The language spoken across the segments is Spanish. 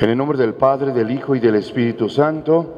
En el nombre del Padre, del Hijo y del Espíritu Santo.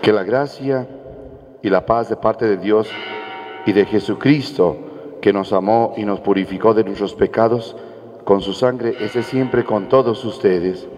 Que la gracia y la paz de parte de Dios y de Jesucristo, que nos amó y nos purificó de nuestros pecados, con su sangre esté siempre con todos ustedes.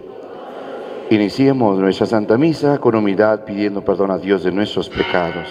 Iniciemos nuestra Santa Misa con humildad pidiendo perdón a Dios de nuestros pecados.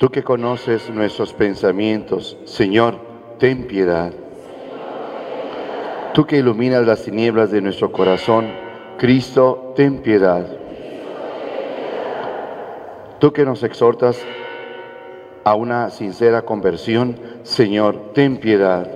Tú que conoces nuestros pensamientos, Señor, ten piedad. Tú que iluminas las tinieblas de nuestro corazón, Cristo, ten piedad. Tú que nos exhortas a una sincera conversión, Señor, ten piedad.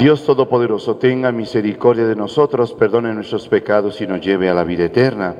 Dios Todopoderoso, tenga misericordia de nosotros, perdone nuestros pecados y nos lleve a la vida eterna.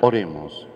Oremos.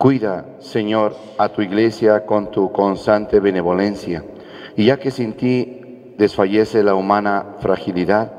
Cuida, Señor, a tu iglesia con tu constante benevolencia, y ya que sin ti desfallece la humana fragilidad,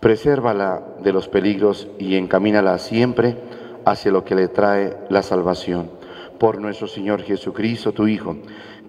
presérvala de los peligros y encamínala siempre hacia lo que le trae la salvación. Por nuestro Señor Jesucristo, tu Hijo,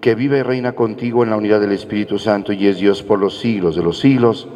que vive y reina contigo en la unidad del Espíritu Santo y es Dios por los siglos de los siglos.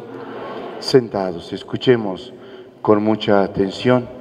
Sentados, escuchemos con mucha atención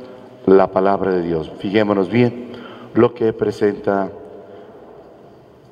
la palabra de Dios. Fijémonos bien lo que presenta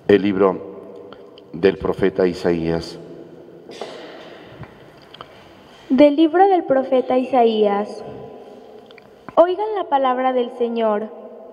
el libro del profeta Isaías. Del libro del profeta Isaías. Oigan la palabra del Señor,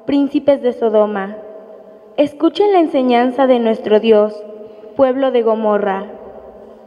príncipes de Sodoma. Escuchen la enseñanza de nuestro Dios, pueblo de Gomorra.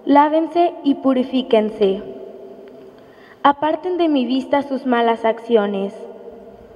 Lávense y purifíquense. Aparten de mi vista sus malas acciones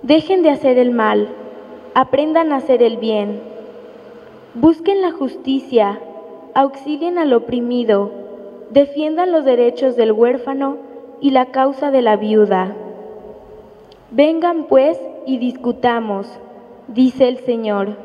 Dejen de hacer el mal, aprendan a hacer el bien. Busquen la justicia, auxilien al oprimido, defiendan los derechos del huérfano y la causa de la viuda. Vengan pues y discutamos, dice el Señor.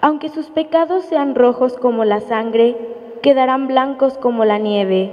Aunque sus pecados sean rojos como la sangre, quedarán blancos como la nieve.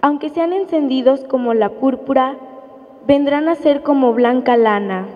Aunque sean encendidos como la púrpura, vendrán a ser como blanca lana.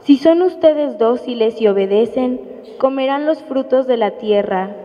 Si son ustedes dóciles y obedecen, comerán los frutos de la tierra.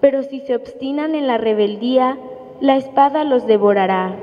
Pero si se obstinan en la rebeldía, la espada los devorará.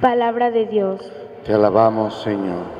Palabra de Dios. Te alabamos, Señor.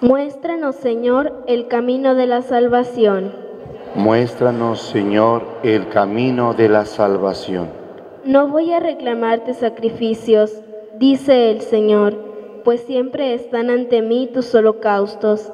Muéstranos, Señor, el camino de la salvación. Muéstranos, Señor, el camino de la salvación. No voy a reclamarte sacrificios, dice el Señor, pues siempre están ante mí tus holocaustos.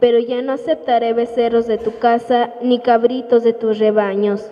Pero ya no aceptaré becerros de tu casa ni cabritos de tus rebaños.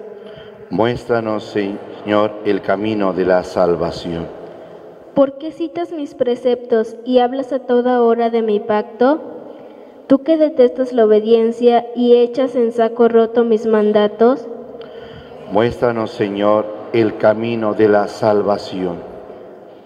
Muéstranos, Señor, el camino de la salvación. ¿Por qué citas mis preceptos y hablas a toda hora de mi pacto? Tú que detestas la obediencia y echas en saco roto mis mandatos. Muéstranos, Señor, el camino de la salvación.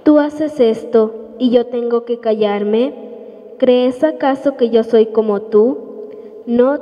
Tú haces esto y yo tengo que callarme. ¿Crees acaso que yo soy como tú? No,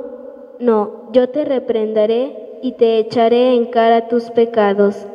no, yo te reprenderé y te echaré en cara tus pecados.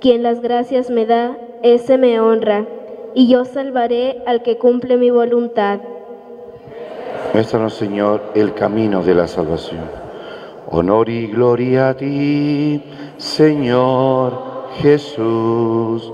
Quien las gracias me da, ese me honra, y yo salvaré al que cumple mi voluntad. Muéstranos, Señor, el camino de la salvación. Honor y gloria a ti, Señor Jesús.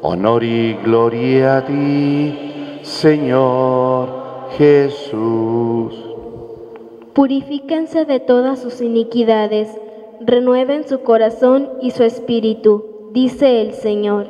Honor y gloria a ti, Señor Jesús. Purifíquense de todas sus iniquidades, renueven su corazón y su espíritu, dice el Señor.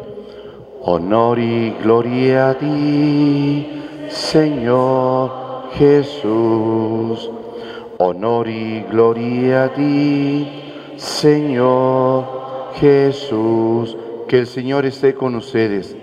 Honor y gloria a ti, Señor Jesús. Honor y gloria a ti, Señor Jesús. Que el Señor esté con ustedes.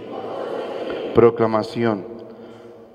Proclamación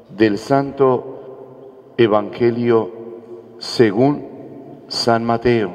del Santo Evangelio según San Mateo.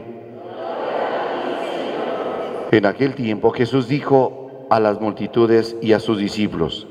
En aquel tiempo Jesús dijo a las multitudes y a sus discípulos,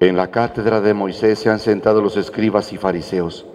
en la cátedra de Moisés se han sentado los escribas y fariseos.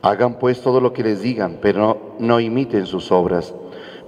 Hagan pues todo lo que les digan, pero no, imiten sus obras,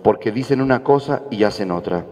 porque dicen una cosa y hacen otra.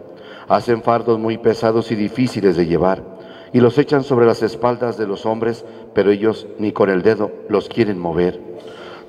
Hacen fardos muy pesados y difíciles de llevar, y los echan sobre las espaldas de los hombres, pero ellos ni con el dedo los quieren mover.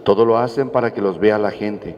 Todo lo hacen para que los vea la gente.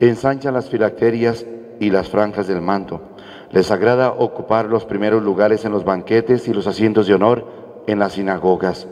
Ensanchan las filacterias y las franjas del manto. Les agrada ocupar los primeros lugares en los banquetes y los asientos de honor en las sinagogas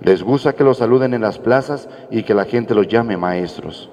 les gusta que los saluden en las plazas y que la gente los llame maestros.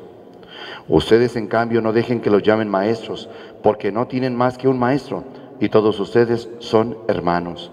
Ustedes, en cambio, no dejen que los llamen maestros, porque no tienen más que un maestro, y todos ustedes son hermanos.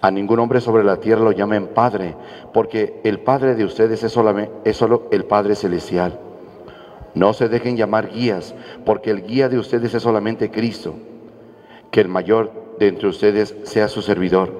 A ningún hombre sobre la tierra lo llamen Padre, porque el Padre de ustedes es, solo el Padre Celestial. No se dejen llamar guías, porque el guía de ustedes es solamente Cristo. Que el mayor de entre ustedes sea su servidor,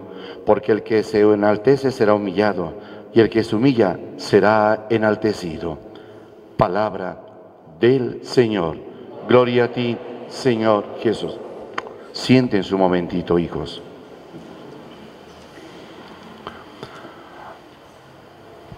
porque el que se enaltece será humillado y el que se humilla será enaltecido. Palabra del Señor. Gloria a ti, Señor Jesús. Sienten su momentito, hijos.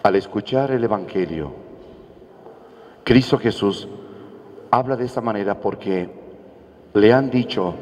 Al escuchar el Evangelio, Cristo Jesús habla de esta manera porque le han dicho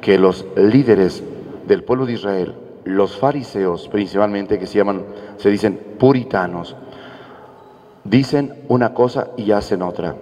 que los líderes del pueblo de Israel los fariseos principalmente, que se llaman, se dicen puritanos, dicen una cosa y hacen otra.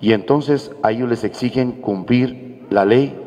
Y entonces a ellos les exigen cumplir la ley,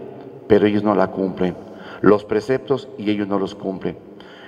pero ellos no la cumplen. Los preceptos y ellos no los cumplen.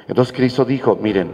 Entonces Cristo dijo, miren,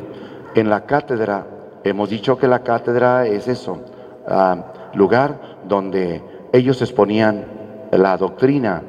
en la cátedra, hemos dicho que la cátedra es eso, ah, lugar donde ellos exponían la doctrina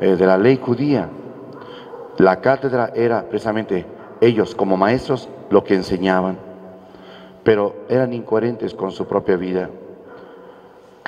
eh, de la ley judía. La cátedra era precisamente ellos como maestros lo que enseñaban, pero eran incoherentes con su propia vida.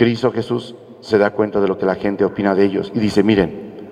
Cristo Jesús se da cuenta de lo que la gente opina de ellos y dice, miren,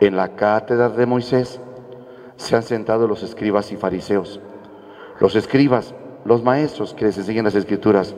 en la cátedra de Moisés se han sentado los escribas y fariseos. Los escribas, los maestros que les enseñan las escrituras.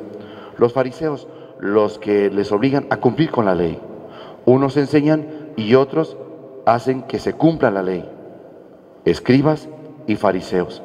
Los fariseos, los que les obligan a cumplir con la ley. Unos enseñan y otros hacen que se cumpla la ley escribas y fariseos.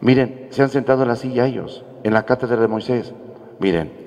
Miren, se han sentado en la silla ellos, en la cátedra de Moisés. Miren,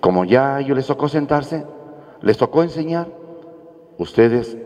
como ya a ellos les tocó sentarse, les tocó enseñar, ustedes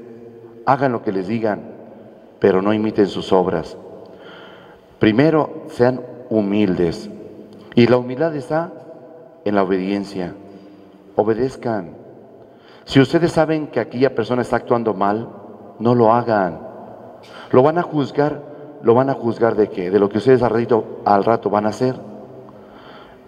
hagan lo que les digan, pero no imiten sus obras. Primero, sean humildes. Y la humildad está en la obediencia. Obedezcan. Si ustedes saben que aquella persona está actuando mal, no lo hagan. Lo van a juzgar, lo van a juzgar de qué? De lo que ustedes al rato, al rato van a hacer.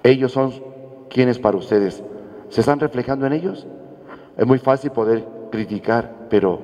Ellos son quienes para ustedes. ¿Se están reflejando en ellos? Es muy fácil poder criticar, pero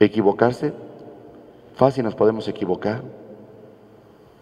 equivocarse, fácil nos podemos equivocar,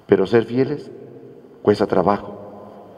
pero ser fieles cuesta trabajo.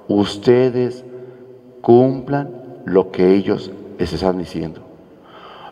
Ustedes cumplan lo que ellos les están diciendo.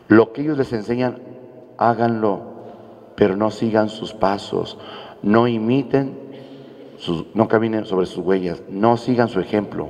Lo que ellos les enseñan, háganlo pero no sigan sus pasos, no imiten, no caminen sobre sus huellas, no sigan su ejemplo.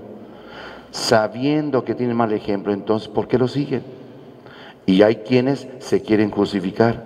Sabiendo que tienen mal ejemplo, entonces, ¿por qué lo siguen? Y hay quienes se quieren crucificar.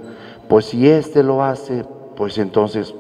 Pues si éste lo hace, pues entonces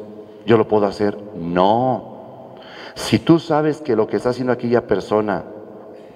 yo lo puedo hacer. No. Si tú sabes que lo que está haciendo aquella persona,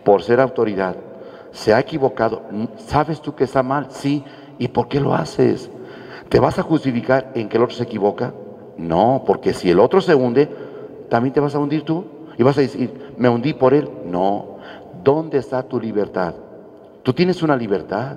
por ser autoridad, se ha equivocado, ¿sabes tú que está mal? Sí. ¿Y por qué lo haces? ¿Te vas a justificar en que el otro se equivoca? No, porque si el otro se hunde, también te vas a hundir tú. Y vas a decir, me hundí por él. No. ¿Dónde está tu libertad? Tú tienes una libertad.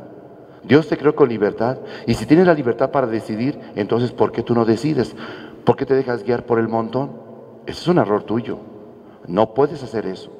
Dios te creó con libertad. Y si tienes la libertad para decidir, entonces ¿por qué tú no decides? ¿Por qué te dejas guiar por el montón? Ese es un error tuyo. No puedes hacer eso.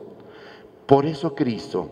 Por eso Cristo,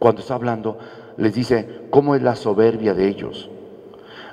cuando está hablando, les dice cómo es la soberbia de ellos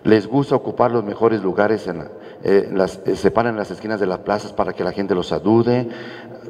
les gusta ocupar los mejores lugares en, eh, las, eh, se paran en las esquinas de las plazas para que la gente los salude,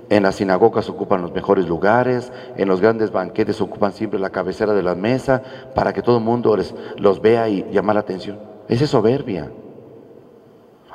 en las sinagogas ocupan los mejores lugares, en los grandes banquetes ocupan siempre la cabecera de la mesa para que todo el mundo los vea y llama la atención. Esa es soberbia.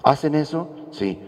¿Hacen eso? Sí,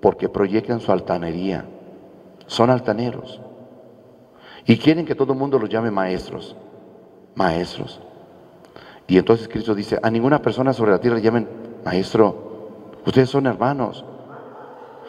porque proyectan su altanería. Son altaneros. Y quieren que todo el mundo los llame maestros. Maestros. Y entonces Cristo dice, a ninguna persona sobre la tierra le llamen maestro. Ustedes son hermanos.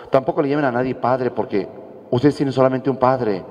Tampoco le llamen a nadie padre porque ustedes tienen solamente un padre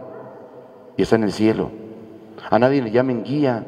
y está en el cielo. A nadie le llamen guía.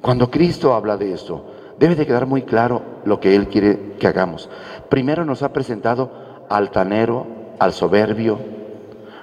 Cuando Cristo habla de esto, debe de quedar muy claro lo que Él quiere que hagamos. Primero nos ha presentado al altanero, al soberbio,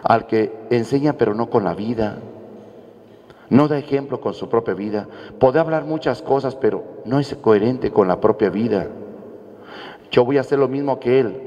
al que enseña pero no con la vida, no da ejemplo con su propia vida, puede hablar muchas cosas pero no es coherente con la propia vida. Yo voy a hacer lo mismo que él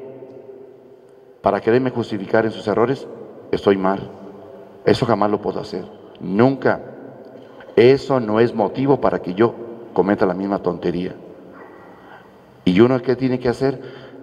para quererme justificar en sus errores, estoy mal. Eso jamás lo puedo hacer, nunca. Eso no es motivo para que yo cometa la misma tontería. Y uno que tiene que hacer,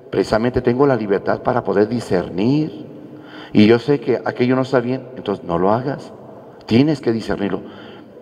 precisamente tengo la libertad para poder discernir y yo sé que aquello no está bien, entonces no lo hagas. Tienes que discernirlo,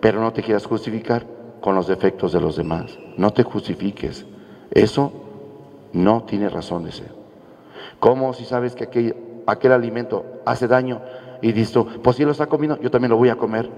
pero no te quieras justificar con los defectos de los demás. No te justifiques. Eso no tiene razón de ser. ¿Cómo si sabes que aquel, alimento hace daño y dices tú, pues si lo está comiendo, yo también lo voy a comer?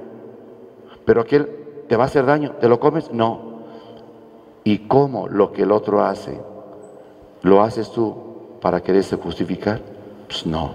Pero aquel te va a hacer daño, ¿te lo comes? No. ¿Y cómo lo que el otro hace, lo haces tú para quererse justificar? Pues no.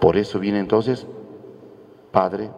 Por eso viene entonces Padre,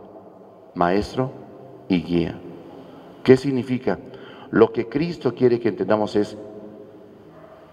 Maestro y Guía. ¿Qué significa? Lo que Cristo quiere que entendamos es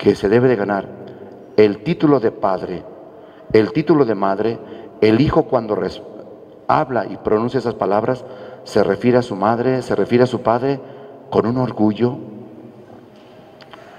que se debe de ganar el título de Padre, el título de Madre, el Hijo cuando habla y pronuncia esas palabras, se refiere a su madre, se refiere a su padre con un orgullo,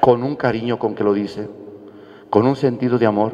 con un cariño con que lo dice, con un sentido de amor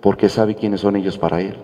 porque sabe quiénes son ellos para Él.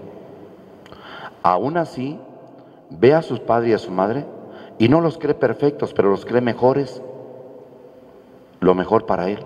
Aún así, ve a sus padres y a su madre y no los cree perfectos, pero los cree mejores, lo mejor para Él.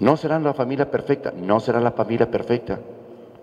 No serán la familia perfecta, no será la familia perfecta,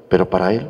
pero para Él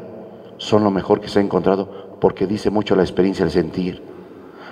son lo mejor que se ha encontrado porque dice mucho la experiencia del sentir,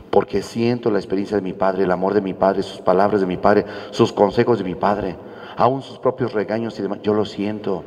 porque siento la experiencia de mi Padre, el amor de mi Padre, sus palabras de mi Padre, sus consejos de mi Padre, aún sus propios regaños y demás, yo lo siento.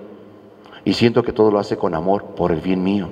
Y siento que todo lo hace con amor por el bien mío.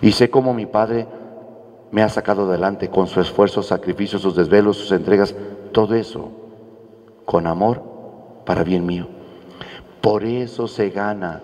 Y sé cómo mi Padre me ha sacado adelante con su esfuerzo, sacrificio, sus desvelos, sus entregas, todo eso con amor para bien mío. Por eso se gana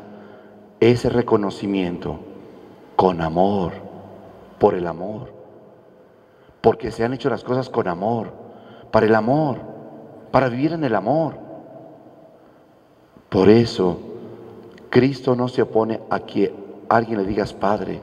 ese reconocimiento con amor, por el amor. Porque se han hecho las cosas con amor, para el amor, para vivir en el amor. Por eso Cristo no se opone a que alguien le digas padre.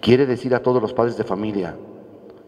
Quiere decir a todos los padres de familia,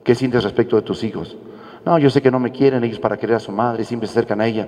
¿qué sientes respecto de tus hijos? No, yo sé que no me quieren ellos para querer a su madre, siempre se acercan a ella.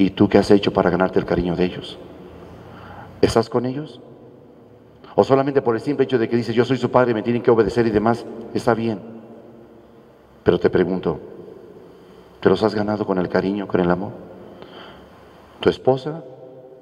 ¿Y tú qué has hecho para ganarte el cariño de ellos? ¿Estás con ellos? O solamente por el simple hecho de que dices, yo soy su padre, me tienen que obedecer y demás, está bien. Pero te pregunto, ¿te los has ganado con el cariño, con el amor? ¿Tu esposa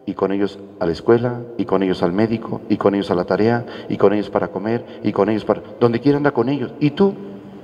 y con ellos a la escuela, y con ellos al médico, y con ellos a la tarea, y con ellos para comer, y con ellos para... Donde quiera anda con ellos. Y tú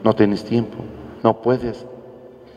no tienes tiempo, no puedes.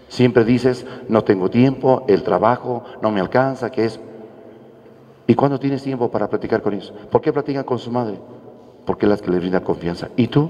Siempre dices, no tengo tiempo, el trabajo no me alcanza, ¿qué es? ¿Y cuándo tienes tiempo para platicar con ellos? ¿Por qué platican con su madre? Porque es la que le brinda confianza. ¿Y tú?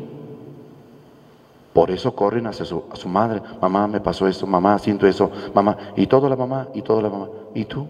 Por eso corren hacia su, su madre. Mamá, me pasó esto, mamá, siento eso, mamá. Y todo la mamá, y todo la mamá. ¿Y tú?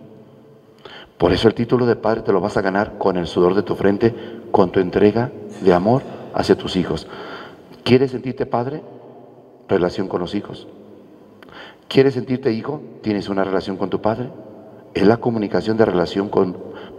Por eso el título de padre te lo vas a ganar con el sudor de tu frente, con tu entrega de amor hacia tus hijos. ¿Quieres sentirte padre? Relación con los hijos. ¿Quieres sentirte hijo? ¿Tienes una relación con tu padre? Es la comunicación de relación con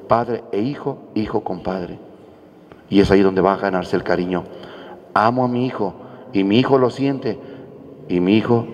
padre e hijo, hijo con padre. Y es ahí donde va a ganarse el cariño. Amo a mi hijo y mi hijo lo siente y mi hijo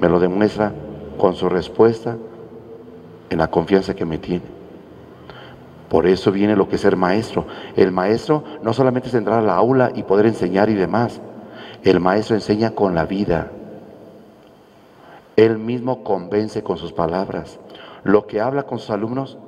me lo demuestra con su respuesta en la confianza que me tiene. Por eso viene lo que es ser maestro. El maestro no solamente es entrar a la aula y poder enseñar y demás. El maestro enseña con la vida. Él mismo convence con sus palabras. Lo que habla con sus alumnos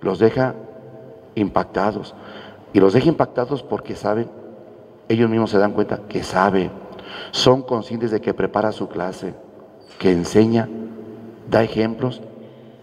los deja impactados. Y los deja impactados porque saben, ellos mismos se dan cuenta que sabe, son conscientes de que prepara su clase, que enseña, da ejemplos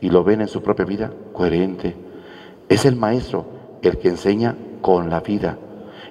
y lo ven en su propia vida coherente. Es el maestro el que enseña con la vida,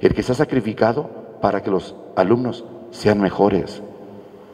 el que se ha sacrificado para que los alumnos sean mejores.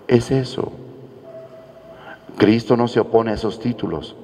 Es eso. Cristo no se opone a esos títulos,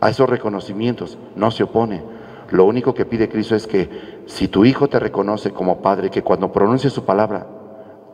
a esos reconocimientos, no se opone. Lo único que pide Cristo es que si tu hijo te reconoce como padre, que cuando pronuncie su palabra,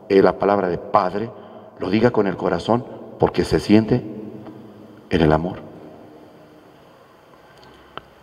eh, la palabra de padre, lo diga con el corazón porque se siente en el amor.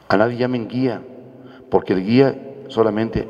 A nadie llamen guía, porque el guía solamente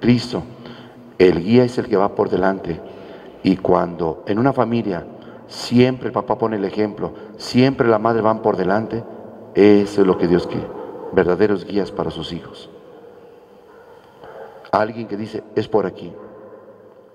Cristo. El guía es el que va por delante. Y cuando en una familia siempre el papá pone el ejemplo, siempre la madre van por delante, eso es lo que Dios quiere, verdaderos guías para sus hijos. Alguien que dice, es por aquí,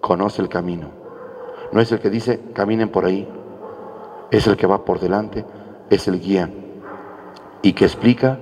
conoce el camino. No es el que dice, caminen por ahí, es el que va por delante, es el guía. Y que explica,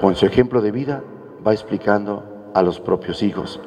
con su ejemplo de vida, va explicando a los propios hijos.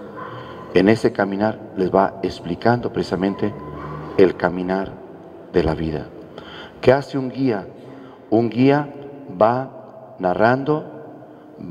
En ese caminar les va explicando precisamente el caminar de la vida. ¿Qué hace un guía? Un guía va narrando,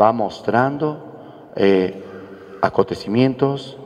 va mostrando eh, acontecimientos,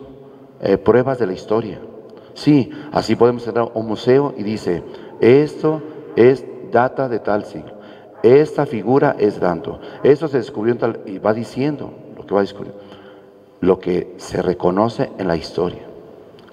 eh, pruebas de la historia. Sí, así podemos entrar a un museo y dice, esto es data de tal siglo, esta figura es tanto, esto se descubrió en tal, y va diciendo lo que va a descubrir lo que se reconoce en la historia,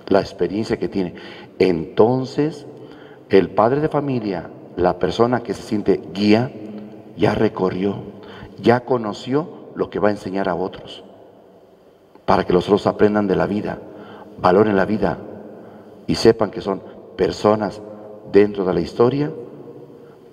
la experiencia que tiene. Entonces, el padre de familia, la persona que se siente guía, ya recorrió, ya conoció lo que va a enseñar a otros, para que los otros aprendan de la vida, valoren la vida y sepan que son personas dentro de la historia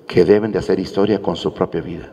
que deben de hacer historia con su propia vida.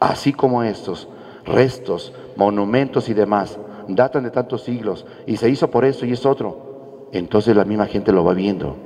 Así como estos restos, monumentos y demás, datan de tantos siglos y se hizo por eso y es otro. Entonces la misma gente lo va viendo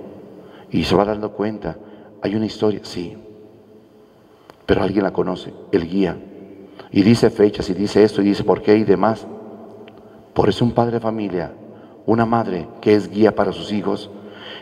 y se va dando cuenta. Hay una historia, sí, pero alguien la conoce, el guía, y dice fechas y dice esto y dice por qué y demás. Por eso un padre de familia, una madre que es guía para sus hijos,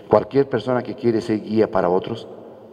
cualquier persona que quiere ser guía para otros,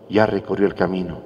ya recorrió el camino,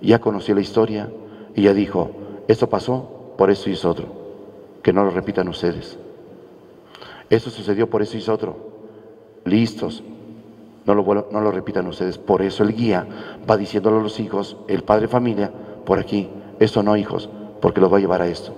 ya conoció la historia y ya dijo, esto pasó por eso hizo otro. Que no lo repitan ustedes. Eso sucedió, por eso hizo otro. Listos. No lo, no lo repitan ustedes. Por eso el guía va diciéndole a los hijos, el padre familia, por aquí, esto no hijos, porque los va a llevar a esto.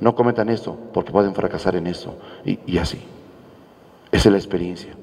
No cometan esto, porque pueden fracasar en esto. Y, así. Esa es la experiencia.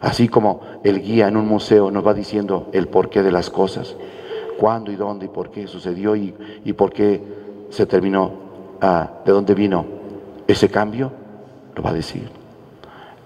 Así como el guía en un museo nos va diciendo el porqué de las cosas, cuándo y dónde y por qué sucedió y, y por qué se terminó de dónde vino ese cambio, lo va a decir.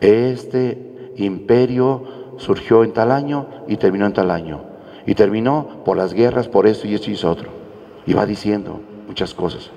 Este imperio surgió en tal año y terminó en tal año. Y terminó por las guerras, por eso y eso y otro. Y va diciendo muchas cosas.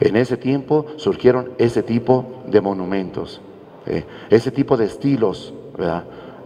En ese tiempo surgieron ese tipo de monumentos, eh, ese tipo de estilos, ¿verdad?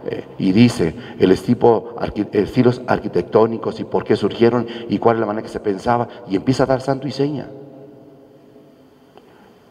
Eh, y dice el estilo, estilos arquitectónicos y por qué surgieron y cuál es la manera que se pensaba, y empieza a dar santo y seña.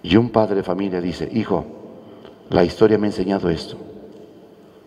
Y un padre de familia dice, hijo, la historia me ha enseñado esto,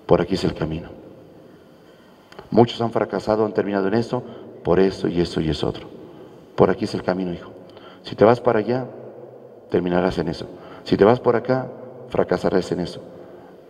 por aquí es el camino. Muchos han fracasado, han terminado en esto, por esto y esto y es otro. Por aquí es el camino, hijo. Si te vas para allá, terminarás en eso. Si te vas por acá, fracasarás en eso.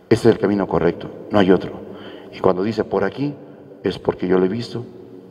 Ese es el camino correcto, no hay otro. Y cuando dice por aquí, es porque yo lo he visto,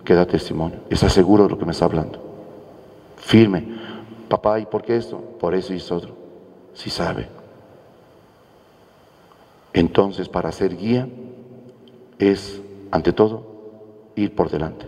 que da testimonio. Está seguro de lo que me está hablando. Firme, Papá, ¿y por qué esto? Por eso hizo otro. Sí sabe. Entonces, para ser guía es, ante todo, ir por delante.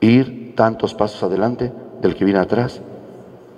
Ir tantos pasos adelante del que viene atrás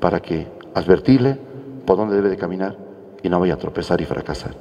para que advertirle por dónde debe de caminar y no vaya a tropezar y fracasar.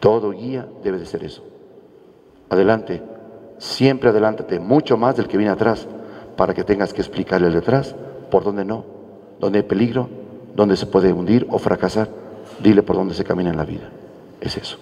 Todo guía debe de ser eso. Adelante, siempre adelántate, mucho más del que viene atrás, para que tengas que explicarle detrás por dónde no donde hay peligro, donde se puede hundir o fracasar, dile por dónde se camina en la vida. Es eso.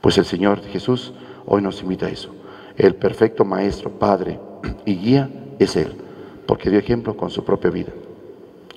Pues el Señor Jesús hoy nos invita a eso. El perfecto Maestro, Padre y Guía es Él. porque dio ejemplo con su propia vida.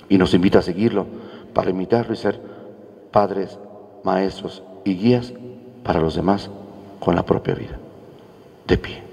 Y nos invita a seguirlo para imitarlo y ser padres, maestros y guías para los demás con la propia vida. De pie.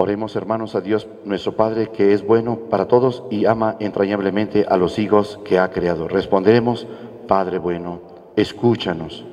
Oremos hermanos a Dios nuestro Padre que es bueno para todos y ama entrañablemente a los hijos que ha creado. Responderemos, Padre bueno, escúchanos.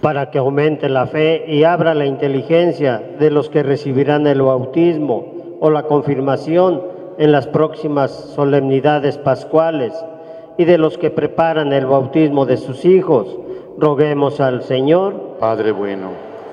para que aumente la fe y abra la inteligencia de los que recibirán el bautismo o la confirmación en las próximas solemnidades pascuales y de los que preparan el bautismo de sus hijos. Roguemos al Señor. Padre bueno,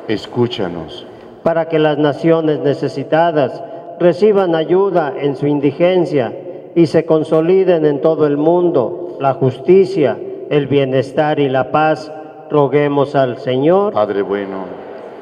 escúchanos. Para que las naciones necesitadas reciban ayuda en su indigencia y se consoliden en todo el mundo la justicia, el bienestar y la paz roguemos al Señor. Padre bueno,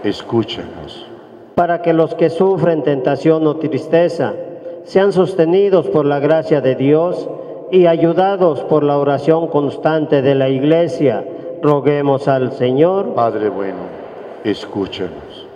escúchanos. Para que los que sufren tentación o tristeza sean sostenidos por la gracia de Dios y ayudados por la oración constante de la Iglesia, roguemos al Señor. Padre bueno, escúchanos.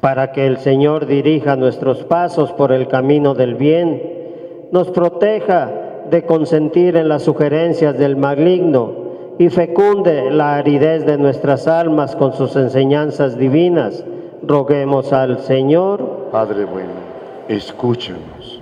Para que el Señor dirija nuestros pasos por el camino del bien, nos proteja de consentir en las sugerencias del maligno y fecunde la aridez de nuestras almas con sus enseñanzas divinas. Roguemos al Señor. Padre bueno, escúchanos.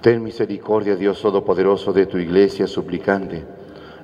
Ten misericordia, Dios Todopoderoso, de tu iglesia suplicante,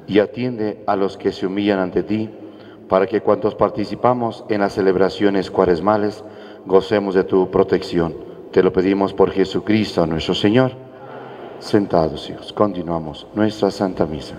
y atiende a los que se humillan ante ti, para que cuantos participamos en las celebraciones cuaresmales, gocemos de tu protección. Te lo pedimos por Jesucristo nuestro Señor. Sentados, hijos, continuamos nuestra Santa Misa.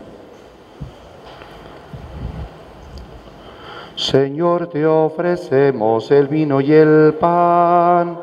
Señor, te ofrecemos el vino y el pan,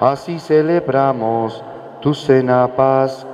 así celebramos tu cena pascual.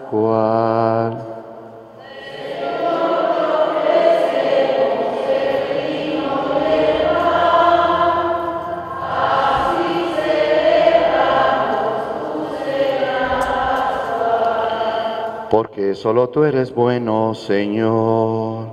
Porque solo tú eres bueno, Señor.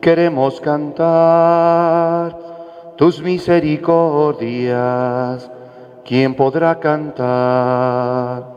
Queremos cantar tus misericordias. ¿Quién podrá cantar?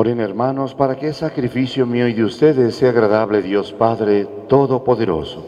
Oren hermanos para que el sacrificio mío y de ustedes sea agradable Dios Padre Todopoderoso.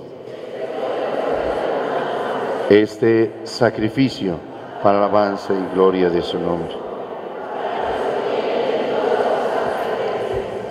Este sacrificio para alabanza y gloria de su nombre.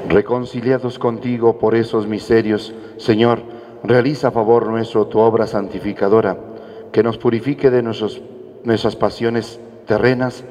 Reconciliados contigo por esos misterios, Señor, realiza a favor nuestro tu obra santificadora, que nos purifique de nuestras pasiones terrenas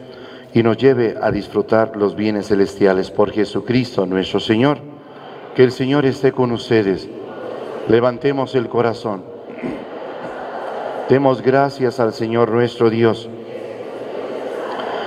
y nos lleve a disfrutar los bienes celestiales por Jesucristo nuestro Señor. Que el Señor esté con ustedes. Levantemos el corazón. Demos gracias al Señor nuestro Dios.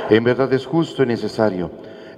En verdad es justo y necesario.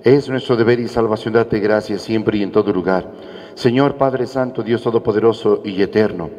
Es nuestro deber y salvación darte gracias siempre y en todo lugar. Señor Padre Santo, Dios Todopoderoso y Eterno,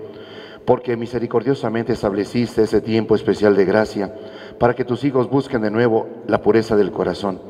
porque misericordiosamente estableciste ese tiempo especial de gracia para que tus hijos busquen de nuevo la pureza del corazón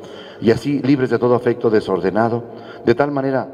y así libres de todo afecto desordenado, de tal manera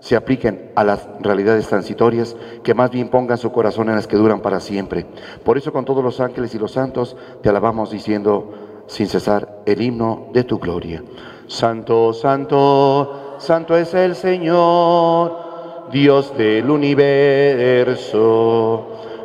se apliquen a las realidades transitorias, que más bien pongan su corazón en las que duran para siempre. Por eso con todos los ángeles y los santos te alabamos diciendo sin cesar el himno de tu gloria. Santo, santo, santo es el Señor, Dios del universo,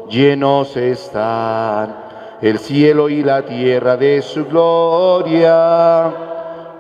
llenos están el cielo y la tierra de su gloria.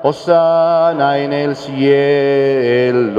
Osana en el cielo,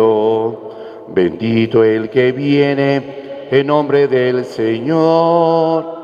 bendito el que viene en nombre del Señor.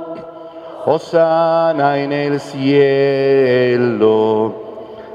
Osana en el cielo,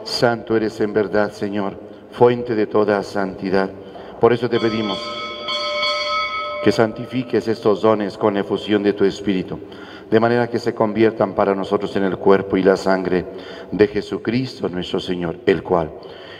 Santo eres en verdad, Señor, fuente de toda santidad. Por eso te pedimos que santifiques estos dones con efusión de tu Espíritu, de manera que se conviertan para nosotros en el cuerpo y la sangre de Jesucristo nuestro Señor, el cual,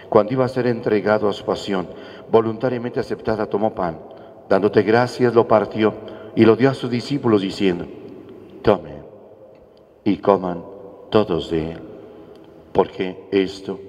cuando iba a ser entregado a su pasión, voluntariamente aceptada, tomó pan, dándote gracias, lo partió y lo dio a sus discípulos diciendo, tomen y coman todos de él, porque esto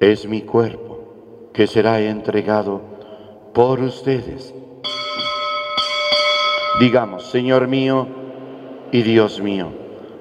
es mi cuerpo que será entregado por ustedes. Digamos, Señor mío y Dios mío,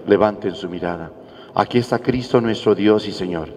levanten su mirada. Aquí está Cristo nuestro Dios y Señor,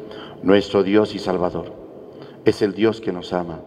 nuestro Dios y Salvador. Es el Dios que nos ama,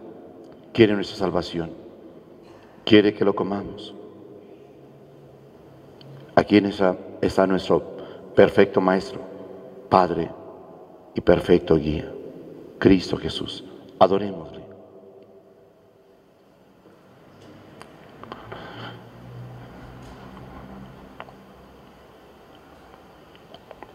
quiere nuestra salvación, quiere que lo comamos. Aquí está, está nuestro perfecto Maestro, Padre y perfecto guía, Cristo Jesús. Adorémosle.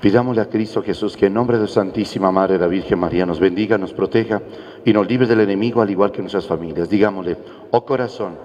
Pidámosle a Cristo Jesús que en nombre de Santísima Madre la Virgen María nos bendiga, nos proteja y nos libre del enemigo al igual que nuestras familias. Digámosle, oh corazón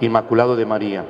inmaculado de María,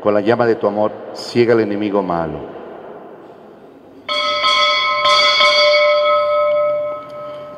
con la llama de tu amor, ciega el enemigo malo.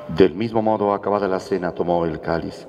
Del mismo modo, acabada la cena, tomó el cáliz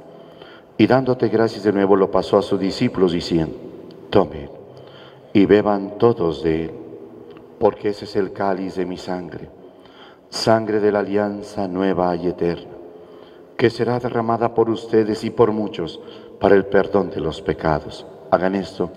y dándote gracias de nuevo lo pasó a sus discípulos diciendo, tomen y beban todos de él porque ese es el cáliz de mi sangre, sangre de la alianza nueva y eterna, que será derramada por ustedes y por muchos para el perdón de los pecados. Hagan esto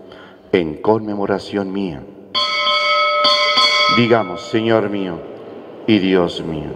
en conmemoración mía. Digamos, Señor mío y Dios mío.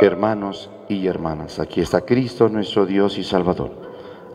Hermanos y hermanas, aquí está Cristo nuestro Dios y Salvador.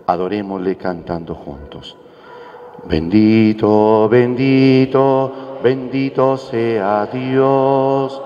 Adorémosle cantando juntos. Bendito, bendito, bendito sea Dios.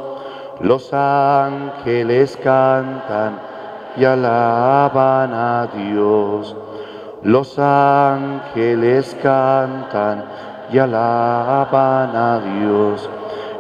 Los ángeles cantan y alaban a Dios. Los ángeles cantan y alaban a Dios.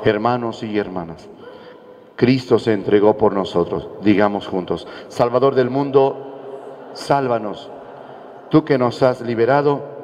Hermanos y hermanas, Cristo se entregó por nosotros. Digamos juntos, Salvador del mundo, sálvanos. Tú que nos has liberado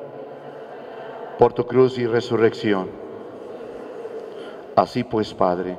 por tu cruz y resurrección. Así pues, Padre,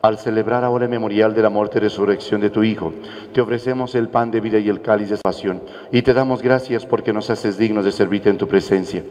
al celebrar ahora el memorial de la muerte y resurrección de tu Hijo, te ofrecemos el pan de vida y el cáliz de salvación, y te damos gracias porque nos haces dignos de servirte en tu presencia.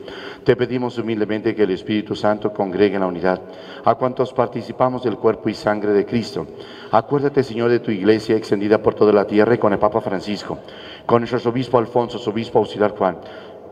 Te pedimos humildemente que el Espíritu Santo congregue en la unidad a cuantos participamos del cuerpo y sangre de Cristo. Acuérdate, Señor, de tu iglesia extendida por toda la tierra y con el Papa Francisco, con nuestro obispo Alfonso, su obispo auxiliar Juan,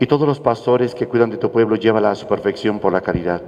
y todos los pastores que cuidan de tu pueblo, llévala a su perfección por la caridad.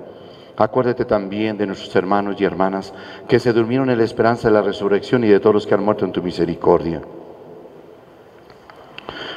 Acuérdate también de nuestros hermanos y hermanas que se durmieron en la esperanza de la resurrección y de todos los que han muerto en tu misericordia.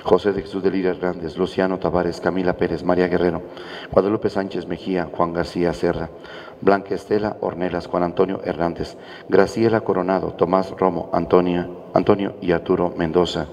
José de Jesús de Lira Hernández, Luciano Tavares, Camila Pérez, María Guerrero, Guadalupe Sánchez Mejía, Juan García Serra, Blanca Estela Ornelas, Juan Antonio Hernández, Graciela Coronado, Tomás Romo, Antonia, Antonio y Arturo Mendoza.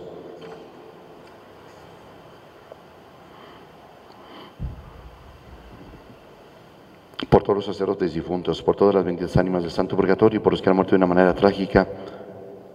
Por todos los sacerdotes difuntos, por todas las benditas ánimas del Santo Purgatorio y por los que han muerto de una manera trágica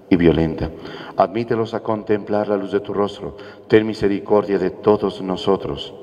y violenta. Admítelos a contemplar la luz de tu rostro. Ten misericordia de todos nosotros.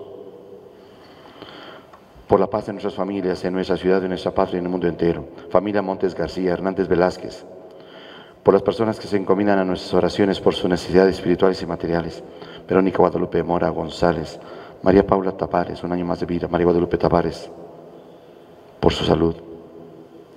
Por la paz de nuestras familias, en nuestra ciudad, en nuestra patria en el mundo entero. Familia Montes García, Hernández Velázquez. Por las personas que se encomiendan a nuestras oraciones por sus necesidades espirituales y materiales. Verónica Guadalupe Mora González. María Paula Tavares, un año más de vida. María Guadalupe Tavares por su salud,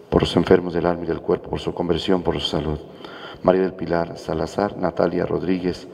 por los enfermos del alma y del cuerpo, por su conversión, por su salud. María del Pilar Salazar, Natalia Rodríguez,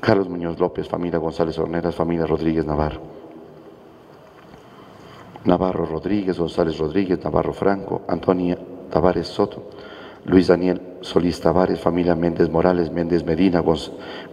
Carlos Muñoz López, familia González Horneras, familia Rodríguez Navarro. Navarro Rodríguez, González Rodríguez, Navarro Franco, Antonia Tavares Soto, Luis Daniel Solís Tavares, familia Méndez Morales, Méndez Medina,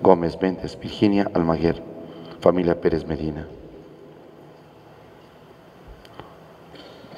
Gómez Méndez, Virginia Almaguer, familia Pérez Medina.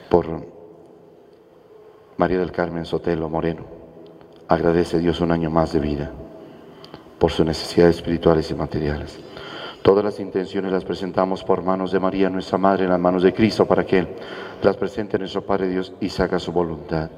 Por María del Carmen Sotelo Moreno. Agradece a Dios un año más de vida. por sus necesidades espirituales y materiales. Todas las intenciones las presentamos por manos de María, nuestra Madre, en las manos de Cristo, para que Él las presente a nuestro Padre Dios y se haga su voluntad.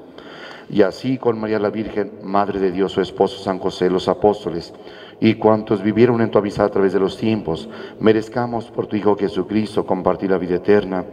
Y así con María la Virgen, Madre de Dios, su esposo San José, los apóstoles, y cuantos vivieron en tu amistad a través de los tiempos, merezcamos por tu Hijo Jesucristo compartir la vida eterna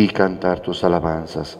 y cantar tus alabanzas.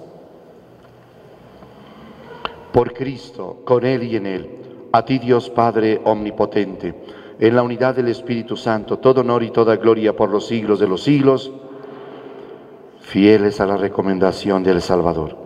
Por Cristo, con Él y en Él, a ti Dios Padre Omnipotente, en la unidad del Espíritu Santo, todo honor y toda gloria por los siglos de los siglos, fieles a la recomendación del Salvador.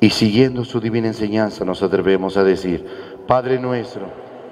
Y siguiendo su divina enseñanza nos atrevemos a decir, Padre nuestro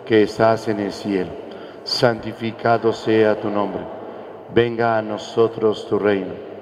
que estás en el cielo, santificado sea tu nombre, venga a nosotros tu reino,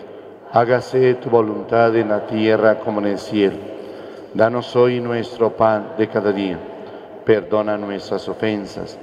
hágase tu voluntad en la tierra como en el cielo. Danos hoy nuestro pan de cada día, perdona nuestras ofensas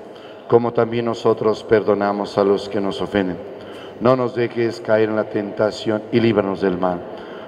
como también nosotros perdonamos a los que nos ofenden. No nos dejes caer en la tentación y líbranos del mal.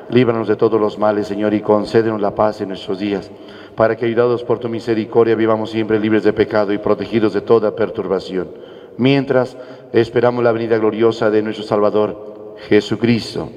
Líbranos de todos los males, Señor, y concédenos la paz en nuestros días, para que, ayudados por tu misericordia, vivamos siempre libres de pecado y protegidos de toda perturbación. Mientras esperamos la venida gloriosa de nuestro Salvador, Jesucristo.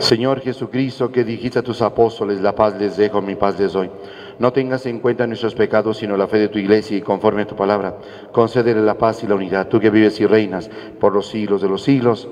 Señor Jesucristo, que dijiste a tus apóstoles, la paz les dejo, mi paz les doy. No tengas en cuenta nuestros pecados, sino la fe de tu iglesia y conforme a tu palabra. Concédele la paz y la unidad, tú que vives y reinas por los siglos de los siglos.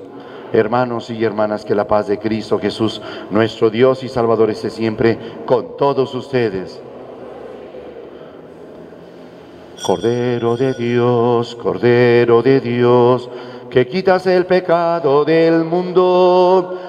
Hermanos y hermanas, que la paz de Cristo Jesús, nuestro Dios y Salvador, esté siempre con todos ustedes. Cordero de Dios, Cordero de Dios, que quitas el pecado del mundo,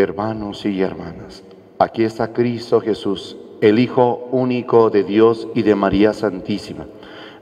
Hermanos y hermanas, aquí está Cristo Jesús, el Hijo único de Dios y de María Santísima.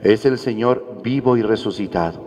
Es el Señor vivo y resucitado.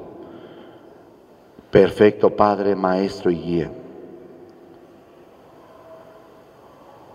Perfecto Padre, Maestro y Guía.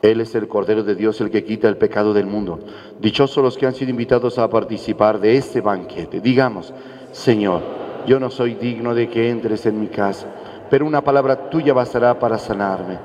Él es el Cordero de Dios, el que quita el pecado del mundo. Dichosos los que han sido invitados a participar de este banquete. Digamos, Señor, yo no soy digno de que entres en mi casa pero una palabra tuya bastará para sanarme.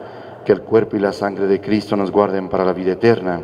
Que el cuerpo y la sangre de Cristo nos guarden para la vida eterna.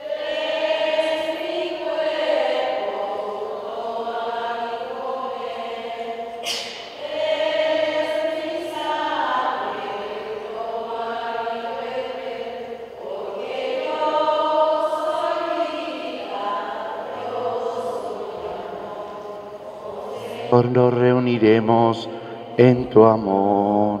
En tu amor.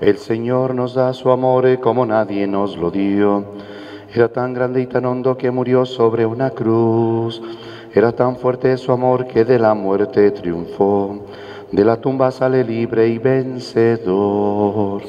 El Señor nos da su amor como nadie nos lo dio. Era tan grande y tan hondo que murió sobre una cruz. Era tan fuerte su amor que de la muerte triunfó. De la tumba sale libre y vencedor.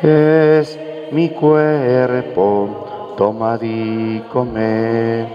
Es mi cuerpo, tomad y comed.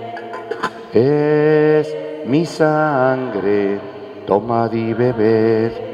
Es mi sangre, tomad y bebed.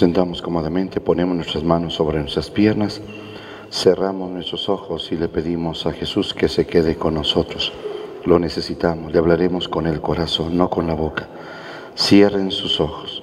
Sentamos cómodamente, ponemos nuestras manos sobre nuestras piernas, cerramos nuestros ojos y le pedimos a Jesús que se quede con nosotros. Lo necesitamos, le hablaremos con el corazón, no con la boca. Cierren sus ojos.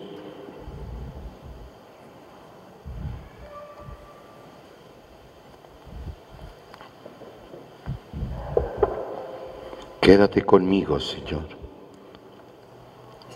Quédate conmigo, Señor,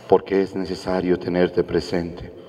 porque es necesario tenerte presente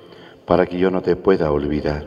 para que yo no te pueda olvidar.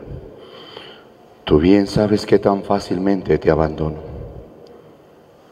Tú bien sabes que tan fácilmente te abandono.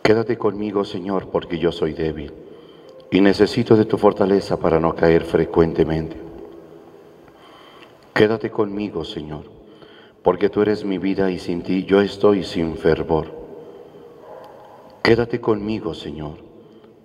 Quédate conmigo, Señor, porque yo soy débil y necesito de tu fortaleza para no caer frecuentemente. Quédate conmigo, Señor, porque tú eres mi vida y sin ti yo estoy sin fervor. Quédate conmigo, Señor,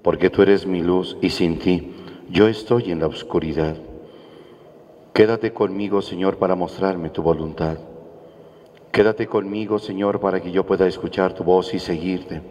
porque tú eres mi luz y sin ti yo estoy en la oscuridad. Quédate conmigo, Señor, para mostrarme tu voluntad. Quédate conmigo, Señor, para que yo pueda escuchar tu voz y seguirte.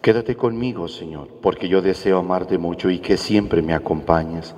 Quédate conmigo, Señor, porque yo deseo amarte mucho y que siempre me acompañes.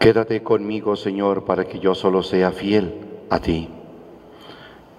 Quédate conmigo, Señor, para que yo solo sea fiel a ti.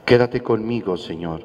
Quédate conmigo, Señor,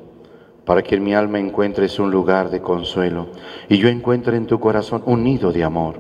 para que en mi alma encuentres un lugar de consuelo y yo encuentre en tu corazón un nido de amor.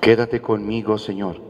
Quédate conmigo, Señor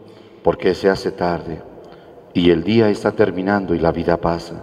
porque se hace tarde y el día está terminando y la vida pasa.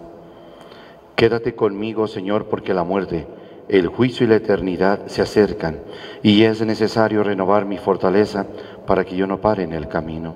Quédate conmigo, Señor, porque la muerte, el juicio y la eternidad se acercan y es necesario renovar mi fortaleza para que yo no pare en el camino.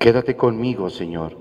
Quédate conmigo, Señor,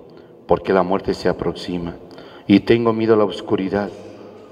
porque la muerte se aproxima y tengo miedo a la oscuridad,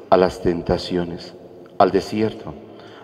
a las tentaciones, al desierto,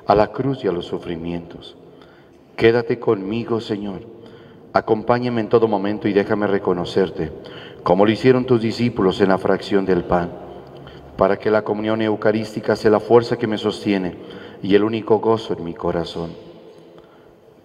a la cruz y a los sufrimientos. Quédate conmigo, Señor Acompáñame en todo momento y déjame reconocerte, como lo hicieron tus discípulos en la fracción del pan, para que la comunión eucarística sea la fuerza que me sostiene y el único gozo en mi corazón.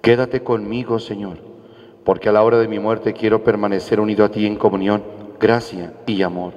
Quédate conmigo, Señor, porque a la hora de mi muerte quiero permanecer unido a ti en comunión, gracia y amor.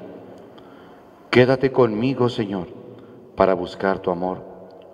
Quédate conmigo, Señor, para buscar tu amor,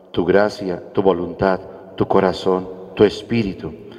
tu gracia, tu voluntad, tu corazón, tu espíritu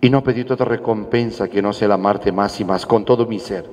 y no pedirte otra recompensa que no sea el amarte más y más con todo mi ser,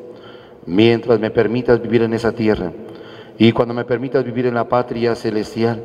mientras me permitas vivir en esa tierra. Y cuando me permitas vivir en la patria celestial,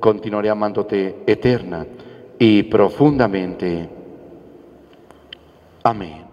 continuaré amándote eterna y profundamente. Amén.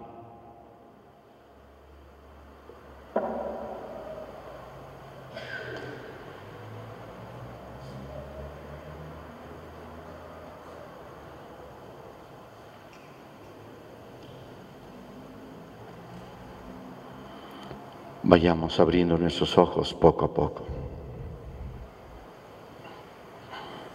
Vayamos abriendo nuestros ojos poco a poco.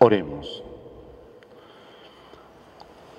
Oremos.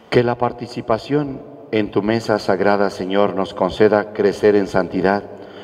Que la participación en tu mesa sagrada, Señor, nos conceda crecer en santidad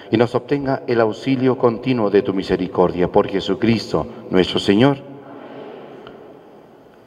y nos obtenga el auxilio continuo de tu misericordia por Jesucristo, nuestro Señor.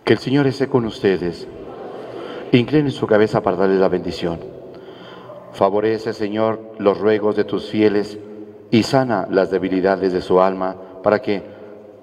Que el Señor esté con ustedes Incline su cabeza para darle la bendición. Favorece, Señor, los ruegos de tus fieles y sana las debilidades de su alma para que,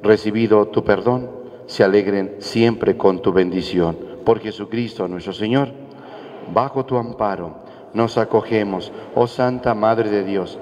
recibido tu perdón, se alegren siempre con tu bendición. Por Jesucristo nuestro Señor, bajo tu amparo nos acogemos, oh Santa Madre de Dios.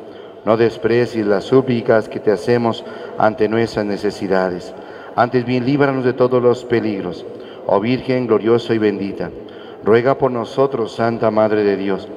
No desprecies las súplicas que te hacemos ante nuestras necesidades. Antes bien, líbranos de todos los peligros. Oh Virgen gloriosa y bendita, ruega por nosotros, Santa Madre de Dios,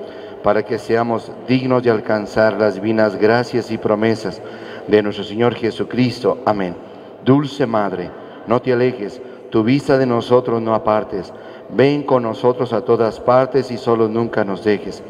para que seamos dignos de alcanzar las divinas gracias y promesas de nuestro Señor Jesucristo. Amén. Dulce Madre, no te alejes, tu vista de nosotros no apartes. Ven con nosotros a todas partes y solo nunca nos dejes.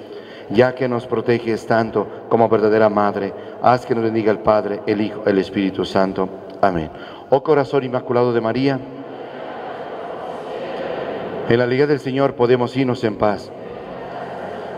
Ya que nos proteges tanto como verdadera Madre, haz que nos bendiga el Padre, el Hijo, el Espíritu Santo. Amén. Oh corazón inmaculado de María, en la Liga del Señor podemos irnos en paz.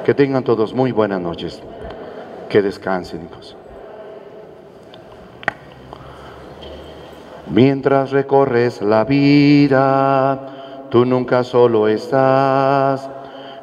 Que tengan todos muy buenas noches. Que descansen, hijos. Mientras recorres la vida, tú nunca solo estás.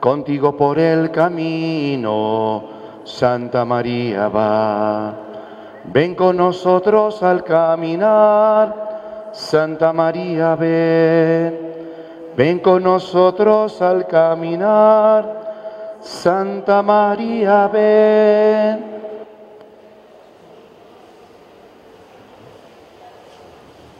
Contigo por el camino, Santa María va. Ven con nosotros al caminar, Santa María ven. Ven con nosotros al caminar, Santa María ven.